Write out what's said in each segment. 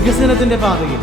വികസനത്തിന്റെ പാതയിൽ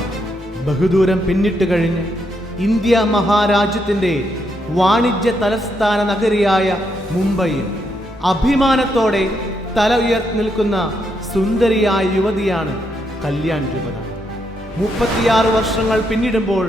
ബഹുദൂരം പിന്നിട്ട് കഴിഞ്ഞ് ഇന്ത്യ മഹാരാജ്യത്തിന്റെ വാണിജ്യ തലസ്ഥാന നഗരിയായ മുംബൈയിൽ അഭിമാനത്തോടെ തല ഉയർത്തി നിൽക്കുന്ന സുന്ദരിയായ യുവതിയാണ് കല്യാൺ രൂപത. മുപ്പത്തിയാറ് വർഷങ്ങൾ പിന്നിടുമ്പോൾ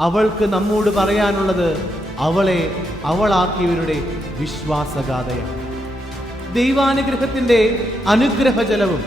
അവൾക്ക് നമ്മോട് പറയാനുള്ളത് അവളെ അവളാക്കിയവരുടെ വിശ്വാസഗാഥയാണ്. ദൈവാനുഗ്രഹത്തിന്റെ അനുഗ്രഹജലവും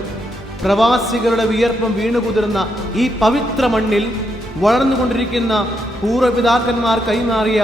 പ്രവാസികളുടെ വിയർപ്പം വീണുകുതിർന്ന ഈ പവിത്ര മണ്ണിൽ വളർന്നുകൊണ്ടിരിക്കുന്ന പൂർവപിതാക്കന്മാർ കൈമാറിയ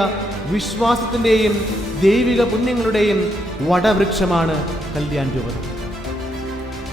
വിശ്വാസത്തിന്റെയും ദൈവിക പുണ്യങ്ങളുടെയും വടവൃക്ഷമാണ് കല്യാൺ രൂപത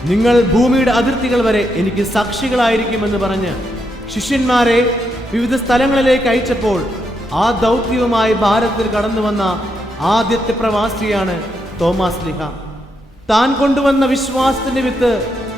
നിങ്ങൾ ഭൂമിയുടെ അതിർത്തികൾ വരെ എനിക്ക് സാക്ഷികളായിരിക്കുമെന്ന് പറഞ്ഞ് ശിഷ്യന്മാരെ വിവിധ സ്ഥലങ്ങളിലേക്ക് അയച്ചപ്പോൾ ആ ദൗത്യവുമായി ഭാരതത്തിൽ കടന്നു വന്ന ആദ്യത്തെ പ്രവാസിയാണ് തോമസ് ലിഹ. താൻ കൊണ്ടുവന്ന വിശ്വാസത്തിന്റെ വിത്ത്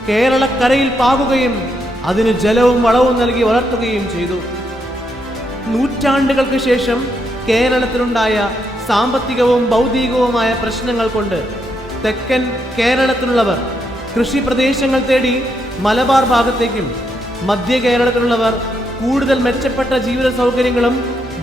കേരളക്കരയിൽ പാകുകയും അതിന് ജലവും വളവും നൽകി വളർത്തുകയും ചെയ്തു. നൂറ്റാണ്ടുകൾക്ക് ശേഷം കേരളത്തിലുണ്ടായ സാമ്പത്തികവും ഭൗതികവുമായ പ്രശ്നങ്ങൾ കൊണ്ട് തെക്കൻ കേരളത്തിലുള്ളവർ കൃഷി പ്രദേശങ്ങൾ തേടി മലബാർ ഭാഗത്തേക്കും മധ്യ കേരളത്തിലുള്ളവർ കൂടുതൽ മെച്ചപ്പെട്ട ജീവിത സൗകര്യങ്ങളും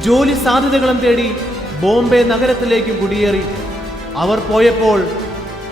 ജോലി സാധ്യതകളും തേടി ബോംബെ നഗരത്തിലേക്കും കുടിയേറി. അവർ പോയപ്പോൾ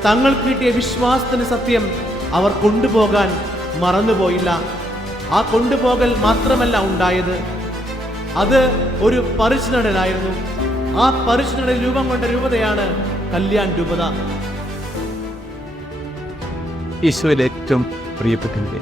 തങ്ങൾ കിട്ടിയ വിശ്വാസത്തിന് സത്യം അവർ കൊണ്ടുപോകാൻ മറന്നുപോയില്ല. ആ കൊണ്ടുപോകൽ മാത്രമല്ല ഉണ്ടായത്. അത് ഒരു പരിശുനടനായിരുന്നു ആ പരിശുനടൽ രൂപം കൊണ്ട രൂപതയാണ് കല്യാൺ രൂപത. ഈശോയിൽ ഏറ്റവും പ്രിയപ്പെട്ടവരെ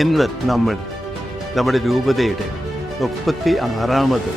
ഇന്ന് നമ്മൾ നമ്മുടെ രൂപതയുടെ മുപ്പത്തി ആറാമത്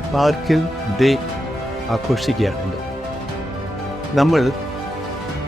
എപ്പാർക്കിൽ ഡേ ആഘോഷിക്കുകയാണല്ലോ നമ്മൾ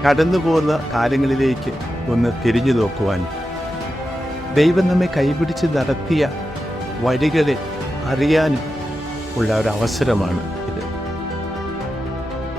കടന്നു പോകുന്ന കാലങ്ങളിലേക്ക് ഒന്ന് തിരിഞ്ഞു നോക്കുവാൻ. ദൈവം നമ്മെ കൈപിടിച്ച് നടത്തിയ വഴികളെ അറിയാനും ഉള്ള ഒരു അവസരമാണ് ഇത്.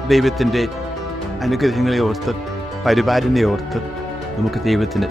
ദൈവത്തിന്റെ അനുഗ്രഹങ്ങളെ ഓർത്ത് പരിപാലനെ ഓർത്ത് നമുക്ക് ദൈവത്തിന്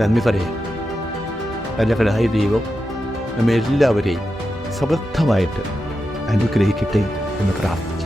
നന്ദി പറയാം. നല്ലവനായ ദൈവം നമ്മെല്ലാവരെയും സമൃദ്ധമായിട്ട് അനുഗ്രഹിക്കട്ടെ എന്ന് പ്രാർത്ഥിച്ചു.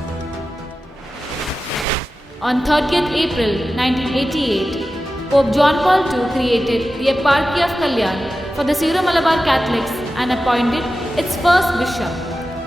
On 30th April 1988, Pope John Paul II created the Eparchy of Kalyan for the Syro-Malabar Catholics and appointed its first bishop.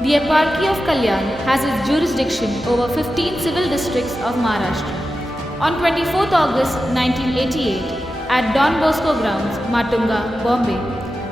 The Eparchy of Kalyan has its jurisdiction over 15 civil districts of Maharashtra. On 24th August 1988, at Don Bosco Grounds, Matunga, Bombay,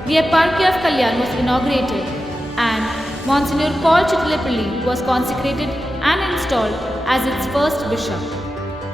the Eparchy of Kalyan was inaugurated and Monsignor Paul Chittilepalli was consecrated and installed as its first bishop.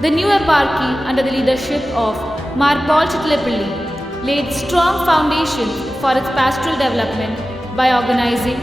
The new eparchy, under the leadership of Mar Paul Chittilepalli, laid strong foundations for its pastoral development by organizing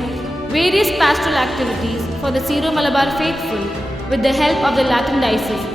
various pastoral activities for the Syro-Malabar faithful with the help of the Latin diocese,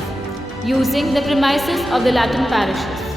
using the premises of the Latin parishes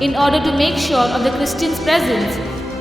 in order to make sure of the Christians' presence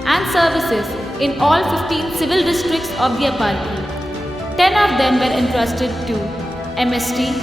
and services in all 15 civil districts of the eparchy. Ten of them were entrusted to MST,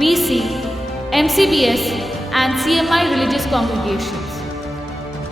VC, MCBS, and CMI religious congregations.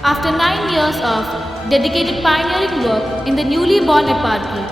After nine years of dedicated pioneering work in the newly born eparchy,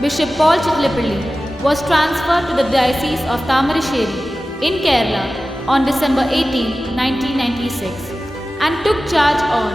Bishop Paul Chittilepalli was transferred to the Diocese of Tamarisheri in Kerala on December 18, 1996 and took charge on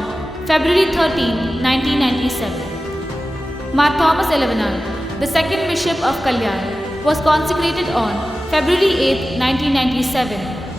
February 13, 1997. Mar Thomas Elevenal, the second bishop of Kalyan, was consecrated on February 8, 1997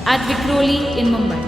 at Vikroli in Mumbai.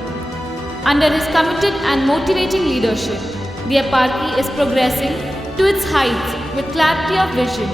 Under his committed and motivating leadership, the eparchy is progressing to its heights with clarity of vision,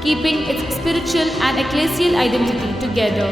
keeping its spiritual and ecclesial identity together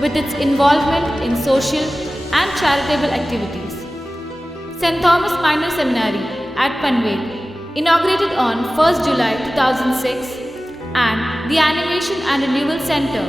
with its involvement in social and charitable activities. St. Thomas Minor Seminary at Panvel, inaugurated on 1st July 2006, and the Animation and Renewal Center,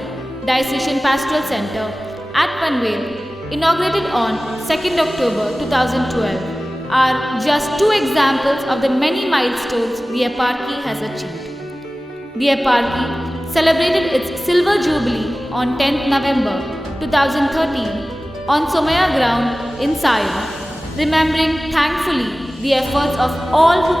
Diocesan Pastoral Center at Panvel, inaugurated on 2nd October 2012, are just two examples of the many milestones the eparchy has achieved. The eparchy celebrated its silver jubilee on 10th November 2013 on Somaya ground in Sion, remembering thankfully the efforts of all who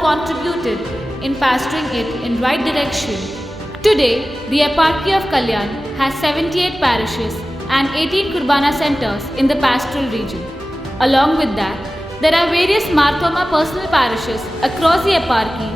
contributed in pastoring it in right direction. Today, the eparchy of Kalyan has 78 parishes and 18 Kurbana centers in the pastoral region. Along with that, there are various Marthoma personal parishes across the eparchy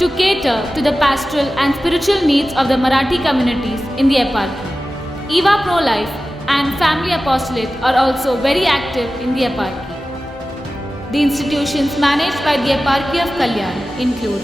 to cater to the pastoral and spiritual needs of the Marathi communities in the eparchy. Eva Pro Life and Family Apostolate are also very active in the eparchy. The institutions managed by the eparchy of Kalyan include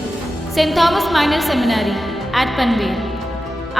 St. Thomas Minor Seminary at Panvel,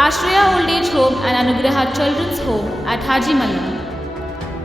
Ashraya Old Age Home and Anugraha Children's Home at Hajimala,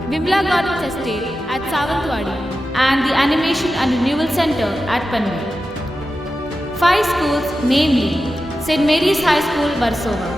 Vimla Gardens Estate at Savantwadi, and the Animation and Renewal Center at Panvel. Five schools, namely St. Mary's High School, Varsova,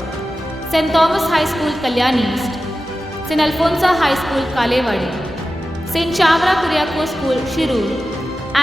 St. Thomas High School, Kalyan East, St. Alfonsa High School, Kalewadi, St. Chavra Kuriako School, Shirur,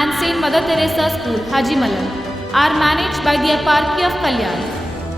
and St. Mother Teresa School, Hajimalan, are managed by the eparchy of Kalyan,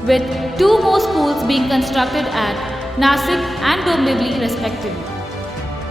with two more schools being constructed at Nasik and Dombivli respectively.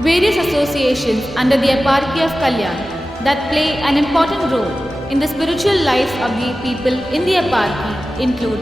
Various associations under the eparchy of Kalyan that play an important role in the spiritual life of the people in the eparchy include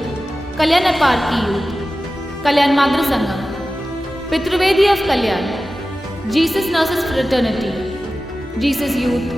Kalyan Eparchy Youth, Kalyan Madra Sangam, Pitruvedi of Kalyan, Jesus Nurses Fraternity, Jesus Youth,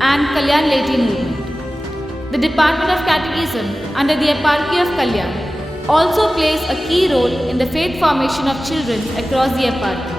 and Kalyan Laity Movement. The Department of Catechism under the eparchy of Kalyan also plays a key role in the faith formation of children across the eparchy.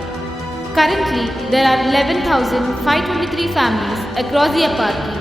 Currently, there are 11,523 families across the eparchy,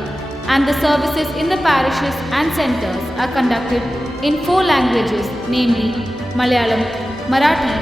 and the services in the parishes and centers are conducted in four languages, namely Malayalam, Marathi,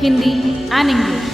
Hindi, and English.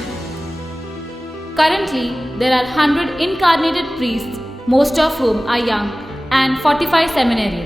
Currently, there are 100 incarnated priests, most of whom are young, and 45 seminarians.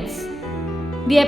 The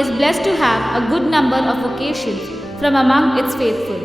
is blessed to have a good number of vocations from among its faithful.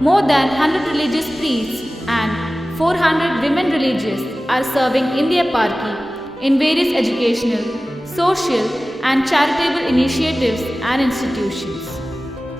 More than 100 religious priests and 400 women religious are serving in the in various educational, social, and charitable initiatives and institutions.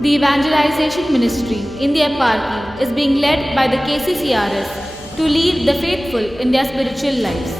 The evangelization ministry in the eparchy is being led by the KCCRS to lead the faithful in their spiritual lives.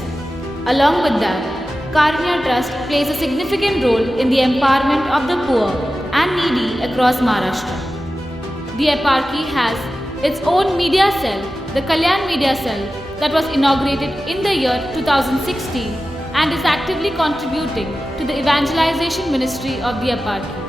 Along with that, Karunya Trust plays a significant role in the empowerment of the poor and needy across Maharashtra. The eparchy has its own media cell, the Kalyan Media Cell, that was inaugurated in the year 2016 and is actively contributing to the evangelization ministry of the eparchy.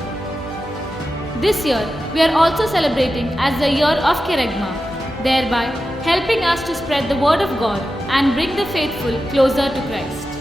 This year, we are also celebrating as the year of Kerygma, thereby helping us to spread the word of God and bring the faithful closer to Christ.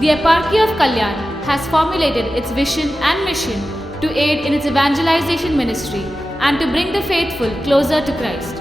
The eparchy of Kalyan has formulated its vision and mission to aid in its evangelization ministry and to bring the faithful closer to Christ.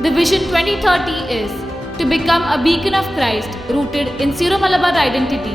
The Vision 2030 is to become a beacon of Christ rooted in Syro Malabar identity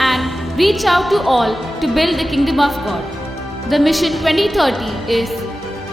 and reach out to all to build the kingdom of God. The Mission 2030 is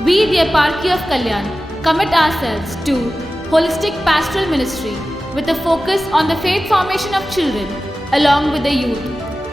We, the eparchy of Kalyan, commit ourselves to holistic pastoral ministry with a focus on the faith formation of children along with the youth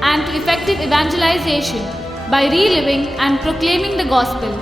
and to effective evangelization by reliving and proclaiming the gospel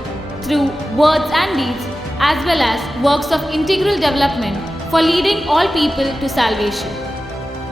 through words and deeds as well as works of integral development for leading all people to salvation.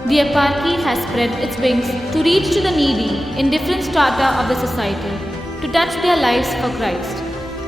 The eparchy has spread its wings to reach to the needy in different strata of the society to touch their lives for Christ.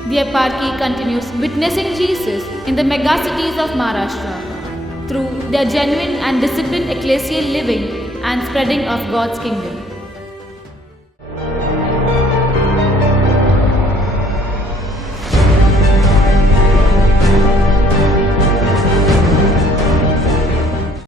The eparchy continues witnessing Jesus in the megacities of Maharashtra through their genuine and disciplined ecclesial living and spreading of God's kingdom.